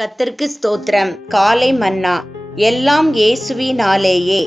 கத்திற்கு ஸ்தோத்திரம். காலை மன்னா. எல்லாம் இயேசுவினாலேயே.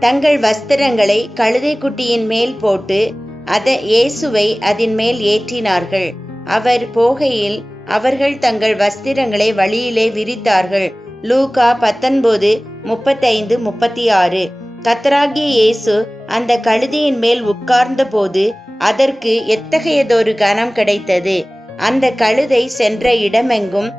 தங்கள் வஸ்திரங்களை கழுதை குட்டியின் மேல் போட்டு அத இயேசுவை அதன் மேல் ஏற்றினார்கள். அவர் போகையில் அவர்கள் தங்கள் வஸ்திரங்களை வழியிலே விரித்தார்கள். லூகா பத்தொன்பது முப்பத்தைந்து முப்பத்தி ஆறு கத்தராகிய இயேசு அந்த கழுதையின் மேல் உட்கார்ந்த போது அதற்கு எத்தகையதொரு கனம் கிடைத்தது? அந்த கழுதை சென்ற இடமெங்கும்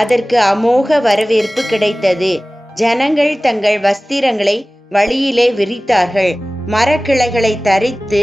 அதற்கு அமோக வரவேற்பு கிடைத்தது. ஜனங்கள் தங்கள் வஸ்திரங்களை வழியிலே விரித்தார்கள். மரக்கிளைகளை தரித்து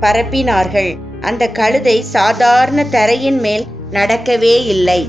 பரப்பினார்கள். அந்த கழுதை சாதாரண தரையின் மேல் நடக்கவே இல்லை.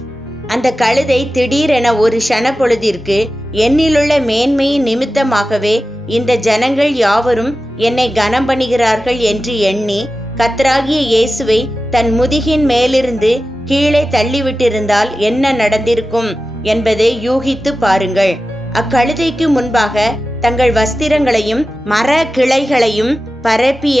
அந்த கழுதை திடீரென ஒரு பொழுதிற்கு என்னிலுள்ள மேன்மையின் நிமித்தமாகவே இந்த ஜனங்கள் யாவரும் என்னை கனம் பண்ணுகிறார்கள் என்று எண்ணி கத்ராகிய இயேசுவை தன் முதுகின் மேலிருந்து கீழே தள்ளிவிட்டிருந்தால் என்ன நடந்திருக்கும் என்பதை யூகித்து பாருங்கள். அக்கழுதைக்கு முன்பாக தங்கள் வஸ்திரங்களையும் மர கிளைகளையும் பரப்பிய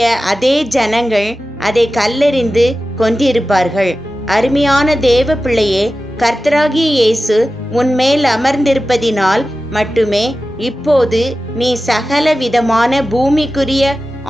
அதே ஜனங்கள் அதை கல்லெறிந்து கொண்டிருப்பார்கள் அருமையான தேவ பிள்ளையே கர்த்தராகிய இயேசு உன்மேல் அமர்ந்திருப்பதினால் மட்டுமே இப்போது நீ சகல விதமான பூமிக்குரிய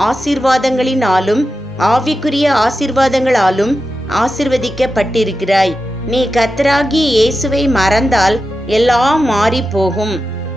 ஆசிர்வாதங்களினாலும் ஆவிக்குரிய ஆசீர்வாதங்களாலும் ஆசிர்வதிக்கப்பட்டிருக்கிறாய். நீ கத்தராகி இயேசுவை மறந்தால் எல்லாம் மாறி போகும்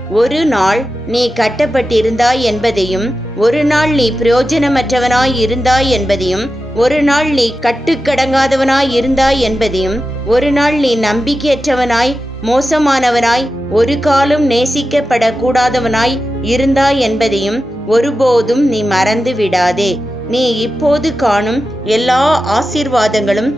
ஒரு நாள் நீ கட்டப்பட்டிருந்தாய் என்பதையும் ஒரு நாள் நீ பிரயோஜனமற்றவனாய் இருந்தாய் என்பதையும் ஒரு நாள் நீ கட்டுக்கடங்காதவனாய் இருந்தாய் என்பதையும் ஒரு நாள் நீ நம்பிக்கையற்றவனாய் மோசமானவனாய் ஒரு காலம் நேசிக்கப்படக்கூடாதவனாய் இருந்தாய் என்பதையும் ஒருபோதும் நீ மறந்து விடாதே நீ இப்போது காணும் எல்லா ஆசீர்வாதங்களும்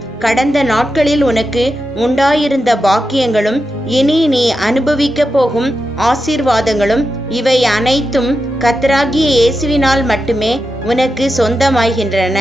கடந்த நாட்களில் உனக்கு உண்டாயிருந்த பாக்கியங்களும் இனி நீ அனுபவிக்க போகும் ஆசீர்வாதங்களும் இவை அனைத்தும் கத்தராகிய இயேசுவினால் மட்டுமே உனக்கு சொந்தமாகின்றன.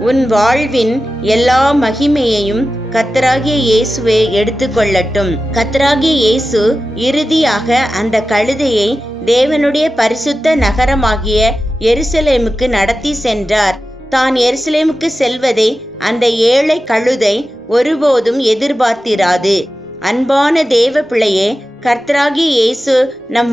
உன் வாழ்வின் எல்லா மகிமையையும் கத்தராகிய இயேசுவே எடுத்துக்கொள்ளட்டும். கத்தராகிய இயேசு இறுதியாக அந்த கழுதையை தேவனுடைய பரிசுத்த நகரமாகிய எருசலேமுக்கு நடத்தி சென்றார். தான் எருசலேமுக்கு செல்வதை அந்த ஏழை கழுதை ஒருபோதும் எதிர்பார்த்திராது. அன்பான தேவ பிள்ளையே கர்த்தராகி இயேசு நம்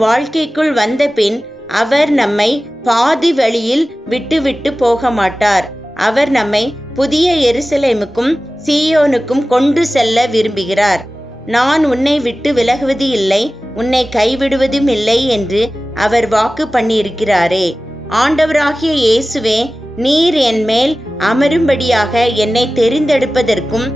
வாழ்க்கைக்குள் வந்த பின் அவர் நம்மை பாதி வழியில் விட்டுவிட்டு போக மாட்டார் அவர் நம்மை புதிய எருசலேமுக்கும் சீயோனுக்கும் கொண்டு செல்ல விரும்புகிறார். நான் உன்னை விட்டு விலகுவது இல்லை உன்னை கைவிடுவதும் இல்லை என்று அவர் வாக்கு பண்ணியிருக்கிறாரே. ஆண்டவராகிய இயேசுவே நீர் என் மேல் அமரும்படியாக என்னை தெரிந்தெடுப்பதற்கும்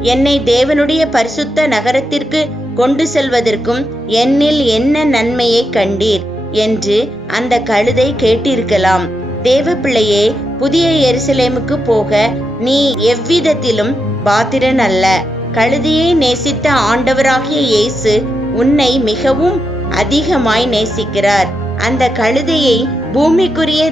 என்னை தேவனுடைய பரிசுத்த நகரத்திற்கு கொண்டு செல்வதற்கும் என்னில் என்ன நன்மையை கண்டீர் என்று அந்த கழுதை கேட்டிருக்கலாம். தேவப்பிள்ளையே புதிய எருசலேமுக்கு போக நீ எவ்விதத்திலும் பாத்திரன் அல்ல. கழுதியை நேசித்த ஆண்டவராகிய இயேசு உன்னை மிகவும் அதிகமாய் நேசிக்கிறார். அந்த கழுதையை பூமிக்குரிய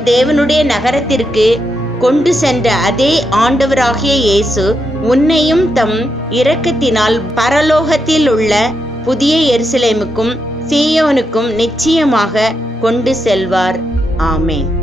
தேவனுடைய நகரத்திற்கு கொண்டு சென்ற அதே ஆண்டவராகிய இயேசு உன்னையும் தம் இரக்கத்தினால் பரலோகத்தில் உள்ள புதிய எருசலேமுக்கும் சீயோனுக்கும் நிச்சயமாக கொண்டு செல்வார். ஆமேன்.